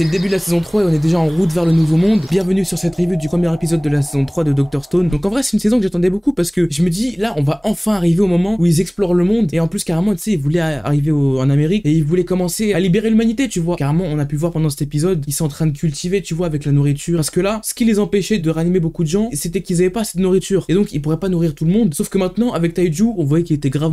C'est le début de la saison 3 et on est déjà en route vers le nouveau monde. Bienvenue sur cette review du premier épisode de la saison 3 de Doctor Stone. Donc en vrai c'est une saison que j'attendais beaucoup parce que je me dis là on va enfin arriver au moment où ils explorent le monde et en plus carrément tu sais ils voulaient arriver en Amérique et ils voulaient commencer à libérer l'humanité tu vois. Carrément on a pu voir pendant cet épisode ils sont en train de cultiver tu vois avec la nourriture parce que là ce qui les empêchait de ranimer beaucoup de gens c'était qu'ils avaient pas assez de nourriture et donc ils pourraient pas nourrir tout le monde. Sauf que maintenant avec Taiju on voyait qu'il était grave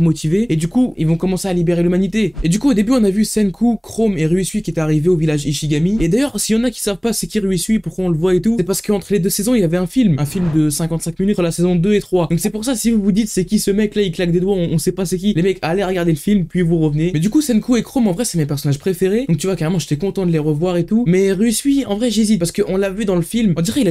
motivé et du coup ils vont commencer à libérer l'humanité. Et du coup au début on a vu Senku, Chrome et Ryusui qui étaient arrivés au village Ishigami et d'ailleurs s'il y en a qui savent pas c'est qui Ryusui, pourquoi on le voit et tout, c'est parce qu'entre les deux saisons il y avait un film, un film de 55 minutes entre la saison 2 et 3. Donc c'est pour ça si vous vous dites c'est qui ce mec là, il claque des doigts, on, sait pas c'est qui. Les mecs, allez regarder le film puis vous revenez. Mais du coup Senku et Chrome en vrai c'est mes personnages préférés. Donc tu vois carrément j'étais content de les revoir et tout. Mais Ryusui en vrai j'hésite parce qu'on l'a vu dans le film. On dirait il a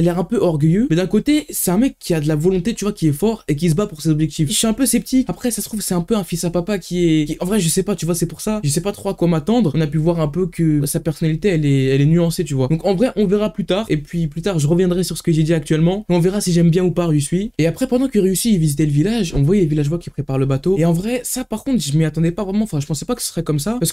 l'air un peu orgueilleux, mais d'un côté c'est un mec qui a de la volonté, tu vois, qui est fort et qui se bat pour ses objectifs. Je suis un peu sceptique. Après ça se trouve c'est un peu un fils à papa qui est, en vrai je sais pas, tu vois, c'est pour ça. Je sais pas trop à quoi m'attendre. On a pu voir un peu que sa personnalité elle est, elle est nuancée, tu vois. Donc en vrai on verra plus tard. Et puis plus tard je reviendrai sur ce que j'ai dit actuellement. On verra si j'aime bien ou pas Ryusui. Et après pendant que Ryusui visitait le village, on voyait les villageois qui préparent le bateau. Et en vrai ça par contre je m'y attendais pas vraiment. Enfin je pensais pas que ce serait comme ça. Parce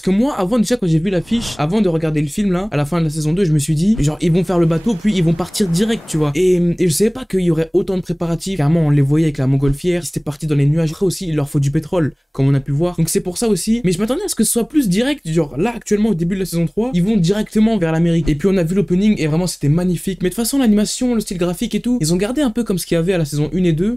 que moi avant déjà quand j'ai vu l'affiche, avant de regarder le film là, à la fin de la saison 2, je me suis dit genre ils vont faire le bateau puis ils vont partir direct, tu vois. Et, je savais pas qu'il y aurait autant de préparatifs. Carrément on les voyait avec la montgolfière. C'était parti dans les nuages. Après aussi il leur faut du pétrole comme on a pu voir. Donc c'est pour ça aussi. Mais je m'attendais à ce que ce soit plus direct. Genre là actuellement au début de la saison 3, ils vont directement vers l'Amérique. Et puis on a vu l'opening et vraiment c'était magnifique. Mais de toute façon l'animation, le style graphique et tout, ils ont gardé un peu comme ce qu'il y avait à la saison 1 et 2.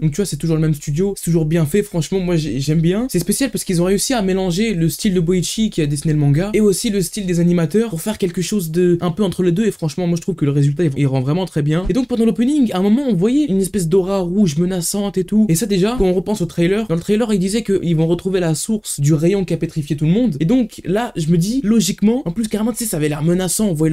Donc tu vois c'est toujours le même studio, c'est toujours bien fait. Franchement moi j'aime bien. C'est spécial parce qu'ils ont réussi à mélanger le style de Boichi qui a dessiné le manga et aussi le style des animateurs pour faire quelque chose de un peu entre les deux. Et franchement moi je trouve que le résultat il rend vraiment très bien. Et donc pendant l'opening, à un moment on voyait une espèce d'aura rouge menaçante et tout. Et ça déjà quand on repense au trailer, dans le trailer il disait qu'ils vont retrouver la source du rayon qui a pétrifié tout le monde. Et donc là je me dis logiquement, en plus carrément tu sais ça avait l'air menaçant, voyait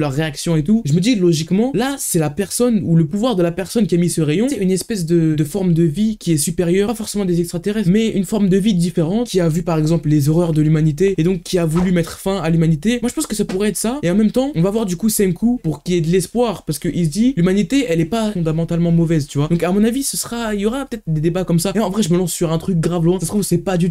leur réaction et tout. Je me dis logiquement là c'est la personne ou le pouvoir de la personne qui a mis ce rayon, c'est une espèce de, de, forme de vie qui est supérieure, pas forcément des extraterrestres, mais une forme de vie différente qui a vu par exemple les horreurs de l'humanité et donc qui a voulu mettre fin à l'humanité. Moi je pense que ça pourrait être ça. Et en même temps, on va voir du coup Senku pour qu'il y ait de l'espoir parce qu'il se dit l'humanité elle est pas fondamentalement mauvaise, tu vois. Donc à mon avis ce sera, il y aura peut-être des débats comme ça. Et en vrai je me lance sur un truc grave loin. Ça se trouve c'est pas du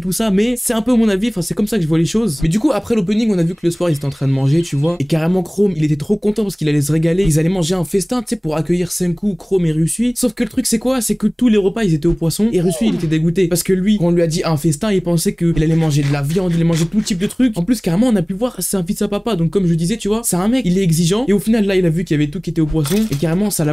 tout ça, mais c'est un peu mon avis. Enfin c'est comme ça que je vois les choses. Mais du coup après l'opening on a vu que le soir ils étaient en train de manger, tu vois. Et carrément Chrome il était trop content parce qu'il allait se régaler. Ils allaient manger un festin, tu sais, pour accueillir Senku, Chrome et Rusui. Sauf que le truc c'est quoi? C'est que tous les repas ils étaient au poisson et Rusui il était dégoûté parce que lui quand on lui a dit un festin il pensait qu'il allait manger de la viande, il allait manger tout type de trucs. En plus carrément on a pu voir c'est un fils à papa donc comme je disais tu vois c'est un mec il est exigeant et au final là il a vu qu'il y avait tout qui était au poisson et carrément ça l'a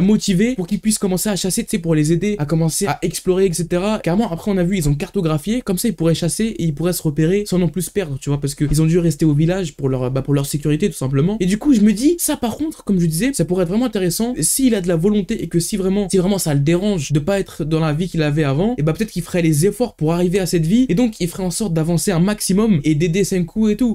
motivé pour qu'il puisse commencer à chasser tu sais pour les aider à commencer à explorer etc. Carrément après on a vu ils ont cartographié comme ça ils pourraient chasser et ils pourraient se repérer sans non plus se perdre tu vois parce qu'ils ont dû rester au village pour leur bah, pour leur sécurité tout simplement. Et du coup je me dis ça par contre comme je disais ça pourrait être vraiment intéressant. S'il a de la volonté et que si vraiment si vraiment ça le dérange de pas être dans la vie qu'il avait avant et bah peut-être qu'il ferait les efforts pour arriver à cette vie et donc il ferait en sorte d'avancer un maximum et d'aider Senku et tout.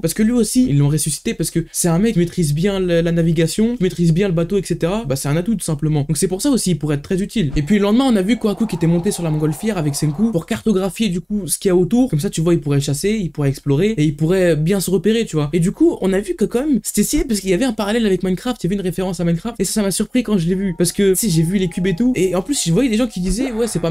Parce que lui aussi ils l'ont ressuscité parce que c'est un mec qui maîtrise bien la, navigation qui maîtrise bien le bateau etc bah c'est un atout tout simplement. Donc c'est pour ça aussi il pourrait être très utile. Et puis le lendemain on a vu Kohaku qui était monté sur la montgolfière avec Senku pour cartographier du coup ce qu'il y a autour. Comme ça tu vois il pourrait chasser il pourrait explorer et il pourrait bien se repérer tu vois. Et du coup on a vu que quand même c'était stylé parce qu'il y avait un parallèle avec Minecraft il y avait une référence à Minecraft et ça ça m'a surpris quand je l'ai vu parce que si j'ai vu les cubes et tout et en plus je voyais des gens qui disaient ouais c'est pas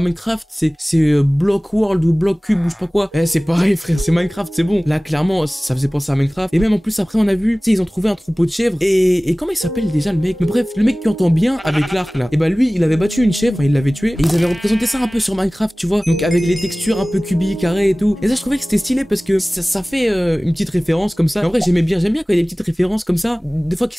Minecraft c'est euh, Block World ou Block Cube ou je sais pas quoi. Eh, c'est pareil frère c'est Minecraft c'est bon. Là clairement ça faisait penser à Minecraft. Et même en plus après on a vu tu sais ils ont trouvé un troupeau de chèvres et, et comment il s'appelle déjà le mec? Mais bref le mec qui entend bien avec l'arc là. Et bah lui il avait battu une chèvre il l'avait tué et ils avaient représenté ça un peu sur Minecraft tu vois. Donc avec les textures un peu cubiques carrées et tout. Et ça je trouvais que c'était stylé parce que ça, fait euh, une petite référence comme ça. En vrai j'aimais bien j'aime bien quand il y a des petites références comme ça des fois qui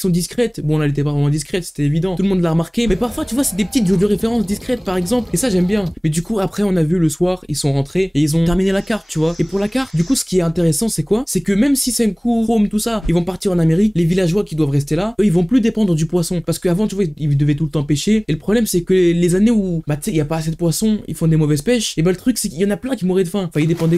sont discrètes. Bon là elle était pas vraiment discrète c'était évident. Tout le monde l'a remarqué. Mais parfois tu vois c'est des petites de références discrètes par exemple. Et ça j'aime bien. Mais du coup après on a vu le soir ils sont rentrés et ils ont terminé la carte tu vois. Et pour la carte du coup ce qui est intéressant c'est quoi? C'est que même si Senku Rome tout ça ils vont partir en Amérique les villageois qui doivent rester là eux ils vont plus dépendre du poisson. Parce qu'avant tu vois ils devaient tout le temps pêcher. Et le problème c'est que les années où bah tu sais il y a pas assez de poissons ils font des mauvaises pêches. Et bah le truc c'est qu'il y en a plein qui mouraient de faim. Enfin ils dépendaient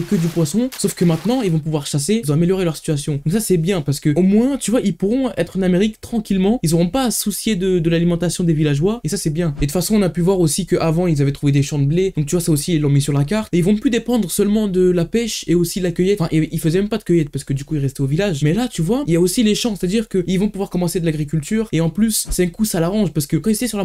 que du poisson. Sauf que maintenant ils vont pouvoir chasser ils ont amélioré leur situation. Donc ça c'est bien parce que au moins tu vois ils pourront être en Amérique tranquillement. Ils auront pas à soucier de, l'alimentation des villageois. Et ça c'est bien. Et de toute façon on a pu voir aussi qu'avant ils avaient trouvé des champs de blé. Donc tu vois ça aussi ils l'ont mis sur la carte. Et ils vont plus dépendre seulement de la pêche et aussi de la cueillette. Enfin ils faisaient même pas de cueillette parce que du coup ils restaient au village. Mais là tu vois il y a aussi les champs. C'est à dire qu'ils vont pouvoir commencer de l'agriculture. Et en plus c'est un coup ça l'arrange. Parce que quand il était sur la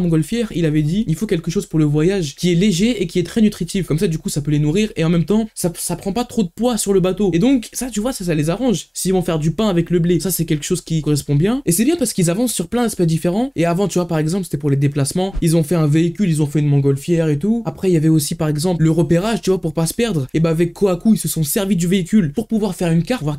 montgolfière il avait dit il faut quelque chose pour le voyage qui est léger et qui est très nutritif. Comme ça du coup ça peut les nourrir. Et en même temps ça, ça prend pas trop de poids sur le bateau. Et donc ça tu vois ça ça les arrange. S'ils vont faire du pain avec le blé ça c'est quelque chose qui correspond bien. Et c'est bien parce qu'ils avancent sur plein d'aspects différents. Et avant, tu vois, par exemple, c'était pour les déplacements. Ils ont fait un véhicule, ils ont fait une montgolfière et tout. Après, il y avait aussi, par exemple, le repérage, tu vois, pour pas se perdre. Et bah, avec Kohaku, ils se sont servis du véhicule pour pouvoir faire une carte, voire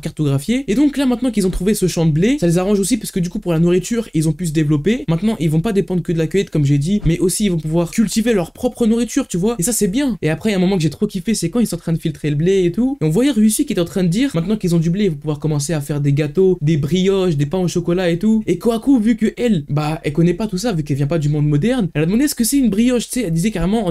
cartographier. Et donc là, maintenant qu'ils ont trouvé ce champ de blé, ça les arrange aussi parce que du coup, pour la nourriture, ils ont pu se développer. Maintenant, ils vont pas dépendre que de la cueillette, comme j'ai dit, mais aussi ils vont pouvoir cultiver leur propre nourriture, tu vois. Et ça, c'est bien. Et après, il y a un moment que j'ai trop kiffé, c'est quand ils sont en train de filtrer le blé et tout. Et on voyait Russie qui est en train de dire, maintenant qu'ils ont du blé, ils vont pouvoir commencer à faire des gâteaux, des brioches, des pains au chocolat et tout. Et Kohaku, vu que elle, bah, elle connaît pas tout ça, vu qu'elle vient pas du monde moderne, elle a demandé ce que c'est une brioche, tu sais. Elle disait carrément, on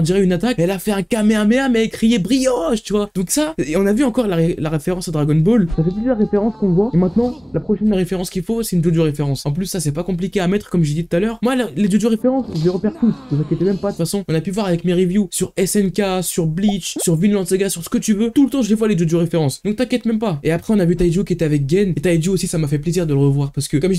dirait une attaque. Elle a fait un kamehameha, mais elle criait brioche, tu vois. Donc ça, et on a vu encore la, la référence à Dragon Ball. Ça fait plusieurs références qu'on voit. Et maintenant, la prochaine référence qu'il faut, c'est une Jojo référence. En plus, ça, c'est pas compliqué à mettre, comme j'ai dit tout à l'heure. Moi, les Jojo références, je les repère tous. Ne vous inquiétez même pas. De toute façon, on a pu voir avec mes reviews sur SNK, sur Bleach, sur Vinland Saga, sur ce que tu veux. Tout le temps, je les vois les Jojo références. Donc t'inquiète même pas. Et après, on a vu Taiju qui était avec Gen. Et Taiju aussi, ça m'a fait plaisir de le revoir. Parce que, comme je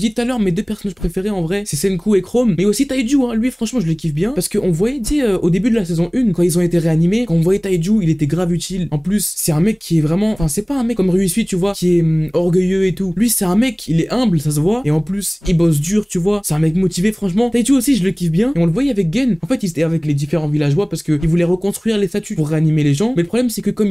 dis tout à l'heure, mes deux personnages préférés en vrai, c'est Senku et Chrome. Mais aussi Taiju, hein. Lui, franchement, je le kiffe bien. Parce qu'on voyait, tu sais, euh, au début de la saison 1, quand ils ont été réanimés, quand on voyait Taiju, il était grave utile. En plus, c'est un mec qui est vraiment. Enfin, c'est pas un mec comme Ryusui, tu vois, qui est hum, orgueilleux et tout. Lui, c'est un mec, il est humble, ça se voit. Et en plus, il bosse dur, tu vois. C'est un mec motivé, franchement. Taiju aussi, je le kiffe bien. Et on le voyait avec Gen. En fait, il était avec les différents villageois parce qu'ils voulaient reconstruire les statues pour réanimer les gens. Mais le problème, c'est que comme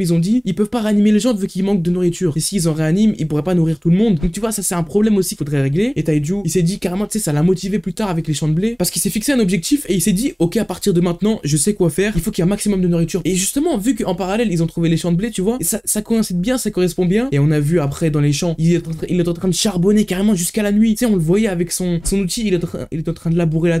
ils ont dit, ils peuvent pas réanimer les gens vu qu'ils manquent de nourriture. Et s'ils en réaniment, ils pourraient pas nourrir tout le monde. Donc tu vois, ça c'est un problème aussi qu'il faudrait régler. Et Taiju, il s'est dit carrément, tu sais, ça l'a motivé plus tard avec les champs de blé. Parce qu'il s'est fixé un objectif et il s'est dit, ok, à partir de maintenant, je sais quoi faire. Il faut qu'il y ait un maximum de nourriture. Et justement, vu qu'en parallèle, ils ont trouvé les champs de blé, tu vois, ça, ça coïncide bien, ça correspond bien. Et on a vu après dans les champs, il est en train, il est en train de charbonner carrément jusqu'à la nuit. Tu sais, on le voyait avec son, son outil, il est, en train, il est en train de labourer la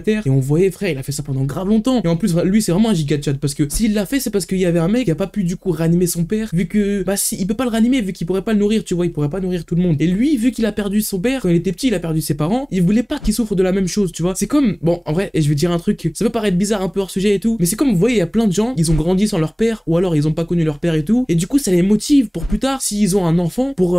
terre. Et on voyait, frère, il a fait ça pendant grave longtemps. Et en plus, lui, c'est vraiment un giga chat parce que s'il l'a fait, c'est parce qu'il y avait un mec qui a pas pu du coup réanimer son père, vu que, bah, si, il peut pas le réanimer, vu qu'il pourrait pas le nourrir, tu vois, il pourrait pas nourrir tout le monde. Et lui, vu qu'il a perdu son père quand il était petit, il a perdu ses parents, il voulait pas qu'il souffre de la même chose, tu vois. C'est comme, bon, en vrai, et je vais dire un truc, ça peut paraître bizarre un peu hors sujet et tout, mais c'est comme, vous voyez, il y a plein de gens, ils ont grandi sans leur père, ou alors ils ont pas connu leur père et tout, et du coup, ça les motive pour plus tard, s'ils ont un enfant, pour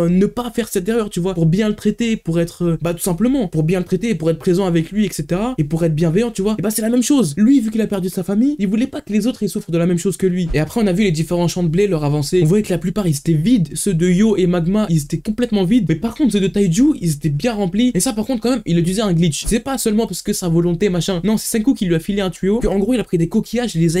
euh, ne pas faire cette erreur, tu vois, pour bien le traiter, pour être, euh, bah, tout simplement, pour bien le traiter, pour être présent avec lui, etc., et pour être bienveillant, tu vois. Et bah, c'est la même chose. Lui, vu qu'il a perdu sa famille, il voulait pas que les autres ils souffrent de la même chose que lui. Et après, on a vu les différents champs de blé, leur avancée. On voyait que la plupart ils étaient vides. Ceux de Yo et Magma, ils étaient complètement vides. Mais par contre, ceux de Taiju, ils étaient bien remplis. Et ça, par contre, quand même, il utilisait un glitch. C'est pas seulement parce que sa volonté, machin. Non, c'est Senku qui lui a filé un tuyau. Que, en gros, il a pris des coquillages, il les a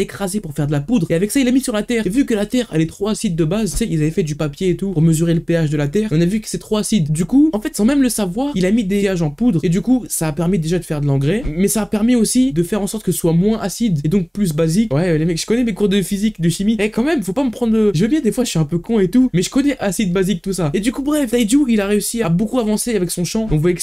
écrasés pour faire de la poudre. Et avec ça, il a mis sur la terre. Et vu que la terre, elle est trop acide de base, tu sais, ils avaient fait du papier et tout pour mesurer le pH de la terre. On a vu que c'est trop acide. Du coup, en fait, sans même le savoir, il a mis des coquillages en poudre. Et du coup, ça a permis déjà de faire de l'engrais. Mais ça a permis aussi de faire en sorte que ce soit moins acide et donc plus basique. Ouais, les mecs, je connais mes cours de physique, de chimie. Et quand même, faut pas me prendre. Je veux bien, des fois, je suis un peu con et tout. Mais je connais acide basique, tout ça. Et du coup, bref, Taiju, il a réussi à beaucoup avancer avec son champ. On voyait que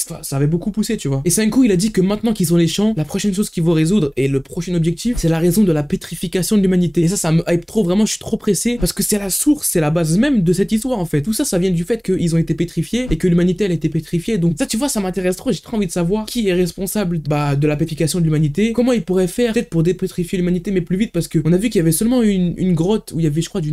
ça avait beaucoup poussé, tu vois. Et Senku, il a dit que maintenant qu'ils ont les champs, la prochaine chose qu'il faut résoudre et le prochain objectif, c'est la raison de la pétrification de l'humanité. Et ça, ça me hype trop, vraiment, je suis trop pressé parce que c'est la source, c'est la base même de cette histoire en fait. Tout ça, ça vient du fait qu'ils ont été pétrifiés et que l'humanité, elle a été pétrifiée. Donc, ça, tu vois, ça m'intéresse trop. J'ai trop envie de savoir qui est responsable bah, de la pétrification de l'humanité, comment ils pourraient faire peut-être pour dépétrifier l'humanité, mais plus vite parce que on a vu qu'il y avait seulement une, grotte où il y avait, je crois, du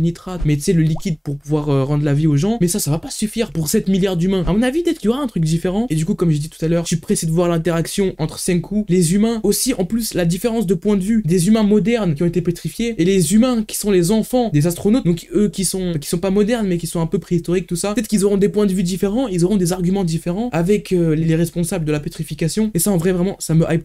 nitrate, mais tu sais, le liquide pour pouvoir euh, rendre la vie aux gens. Mais ça, ça va pas suffire pour 7 milliards d'humains. À mon avis, peut-être qu'il y aura un truc différent. Et du coup, comme j'ai dit tout à je suis pressé de voir l'interaction entre Senku, les humains, aussi en plus la différence de point de vue des humains modernes qui ont été pétrifiés et les humains qui sont les enfants des astronautes, donc eux qui sont qui sont pas modernes mais qui sont un peu préhistoriques, tout ça. Peut-être qu'ils auront des points de vue différents, ils auront des arguments différents avec euh, les responsables de la pétrification. Et ça, en vrai, vraiment, ça me hype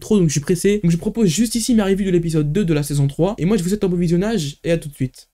trop, donc je suis pressé. Donc je propose juste ici ma review de l'épisode 2 de la saison 3. Et moi, je vous souhaite un bon visionnage et à tout de suite.